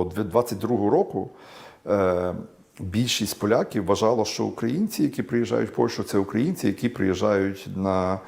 От 22-го року е, більшість поляків вважало, що українці, які приїжджають в Польщу, це українці, які приїжджають на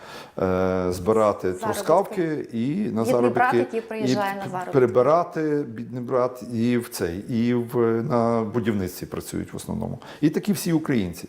е, збирати трускавки і на Бідний заробітки. брат, який приїжджає і на заробітки. Перебирати бідний брат і в цей, і в на будівництві працюють в основному. І такі всі українці.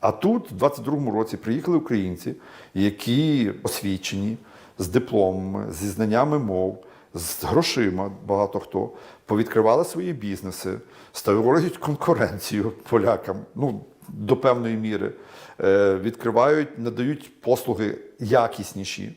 А тут, в 22-му році, приїхали українці, які освічені з дипломами, зі знаннями мов, з грошима, багато хто, повідкривали свої бізнеси, створюють конкуренцію полякам ну, до певної міри, е, відкривають, надають послуги якісніші.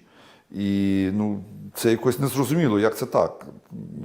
І ну, це якось незрозуміло, як це так.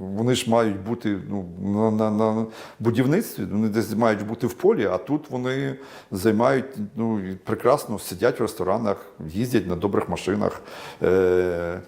Вони ж мають бути ну, на, на, на будівництві, вони десь мають бути в полі, а тут вони займають ну, прекрасно сидять в ресторанах, їздять на добрих машинах, е,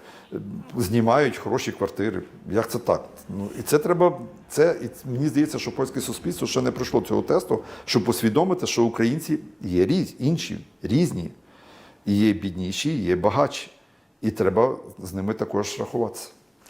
знімають хороші квартири. Як це так? Ну, і це треба. Це, і мені здається, що польське суспільство ще не пройшло цього тесту, щоб усвідомити, що українці є різ, інші, різні. І є бідніші, і є багатші. І треба з ними також рахуватися.